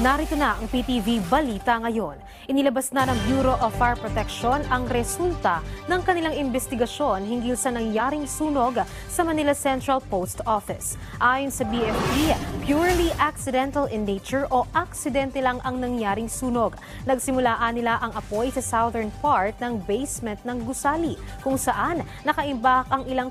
Narito na ang PTV Balita ngayon. Inilabas na ng Bureau of Fire Protection ang resulta ng kanilang investigasyon hinggil sa nangyaring sunog sa Manila Central Post Office. Ayon sa BFP, purely accidental in nature o aksidente lang ang nangyaring sunog. Nagsimulaan nila ang apoy sa southern part ng basement ng gusali kung saan nakaimbak ang ilang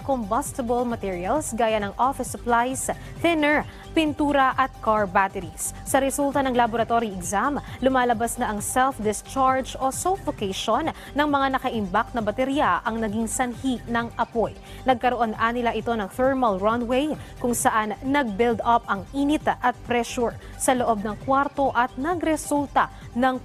combustible materials gaya ng office supplies, thinner, pintura at car batteries. Sa resulta ng laboratory exam, lumalabas na ang self-discharge o suffocation ng mga nakaimbak na baterya ang naging sanhi ng apoy. Nagkaroon anila ito ng thermal runway kung saan nag-build up ang init at pressure sa loob ng kwarto at nagresulta ng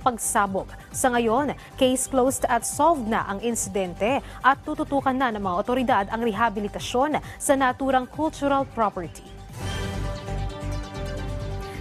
pagsabog. Sa ngayon, case closed at solved na ang insidente at tututukan na ng mga otoridad ang rehabilitasyon sa naturang cultural property.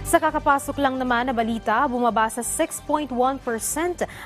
Sa kakapasok lang naman na balita, bumaba sa 6.1%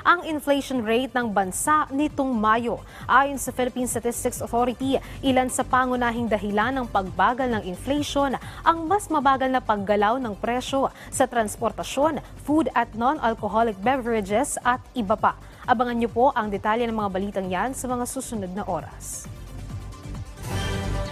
ang inflation rate ng bansa nitong Mayo. Ayon sa Philippine Statistics Authority, ilan sa pangunahing dahilan ng pagbagal ng inflation ang mas mabagal na paggalaw ng presyo sa transportasyon, food at non-alcoholic beverages at iba pa. Abangan niyo po ang detalye ng mga balitang yan sa mga susunod na oras.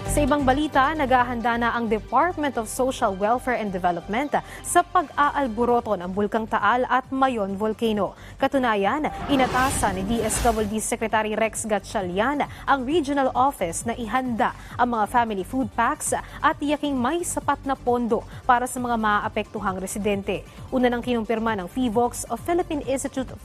Sa ibang balita, naghahanda na ang Department of Social Welfare and Development sa pag-aalburoto ng Bulkang Taal at Mayon Volcano. Katunayan, inatasan ni DSWD Secretary Rex Gatchalian ang regional office na ihanda ang mga family food packs at tiyaking may sapat na pondo para sa mga maapektuhang residente. Una nang kinumpirma ng FIVOX o Philippine Institute of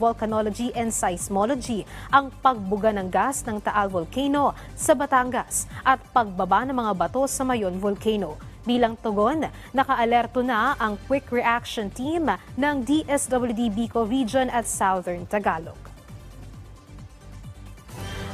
Volcanology and Seismology ang pagbuga ng gas ng Taal Volcano sa Batangas at pagbaba ng mga bato sa Mayon Volcano. Bilang tugon, nakaalerto na ang Quick Reaction Team ng DSWD Bicol Region at Southern Tagalog.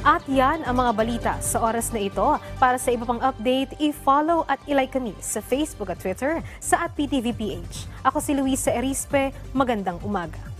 At yan ang mga balita sa oras na ito. Para sa iba pang update, i-follow at ilike kami sa Facebook at Twitter sa at PTVPH. Ako si Luisa Erispe. Magandang umaga.